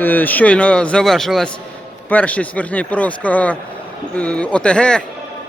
Е, Щойно завершилась першість Верхньопровського е, ОТГ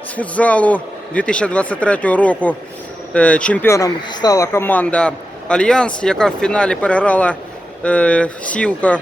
з футзалу 2023 року. Е, Чемпіоном стала команда Альянс, яка в фіналі переграла Сілко.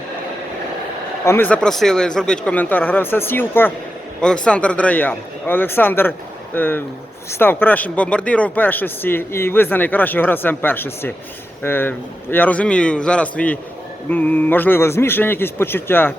А ми запросили зробити коментар гравця Сілко Олександр Драян. Олександр став кращим бомбардиром першості і визнаний кращим гравцем першості. Я розумію, зараз м, можливо змішані якісь почуття.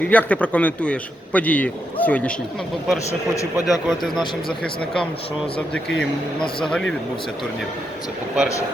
Як ти прокоментуєш події сьогоднішні? Ну, по-перше, хочу подякувати нашим захисникам, що завдяки їм у нас взагалі відбувся турнір. Це по-перше.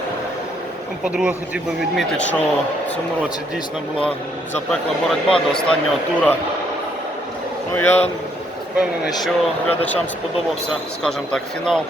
Ну, по-друге, хотів би відмітити, що в цьому році дійсно була запекла боротьба до останнього тура. Ну, я впевнений, що глядачам сподобався, скажімо так, фінал.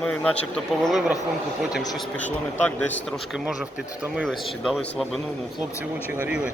Ми начебто повели в рахунку, потім щось пішло не так, десь трошки може підвтомились чи дали слабину. Ну, хлопці в очі горіли.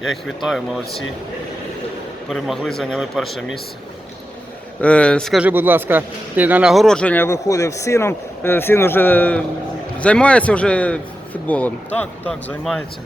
Я їх вітаю, молодці. Перемогли, зайняли перше місце. Е, скажи, будь ласка, ти на нагородження виходив з сином. Е, син вже займається вже футболом. Так, так, займається.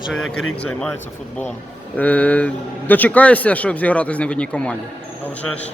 Вже як рік займається футболом. Е, дочекаєшся, щоб зіграти з ним в одній команді? А вже ж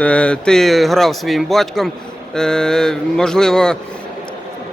Е, Ти грав своїм батьком. Е, Можливо,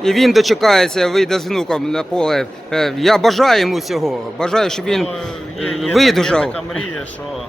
і він дочекається, вийде з внуком на поле. Е, Я бажаю йому цього. Бажаю, щоб він ну, є, е, є, є видужав. така мрія, що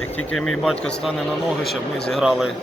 як тільки мій батько стане на ноги, щоб ми зіграли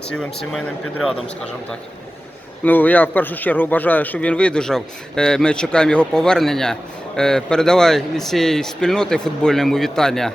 цілим сімейним підрядом, скажімо так. Ну, я в першу чергу бажаю, щоб він видужав. Ми чекаємо його повернення. Передавай від цієї спільноти футбольному вітання.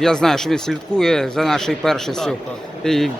Я знаю, що він слідкує за нашою першістю. Так, І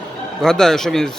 гадаю, що він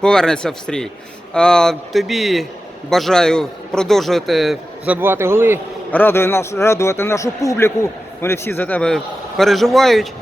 повернеться в стрій. А тобі бажаю продовжувати забивати голи, радує нас, радувати нашу публіку. Вони всі за тебе переживають.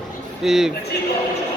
І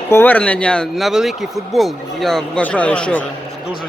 повернення на великий футбол. Я вважаю, що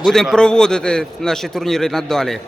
будемо проводити наші турніри надалі.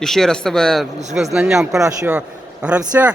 І ще раз тебе з визнанням кращого гравця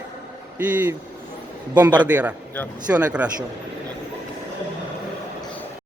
і бомбардира. Всього найкращого.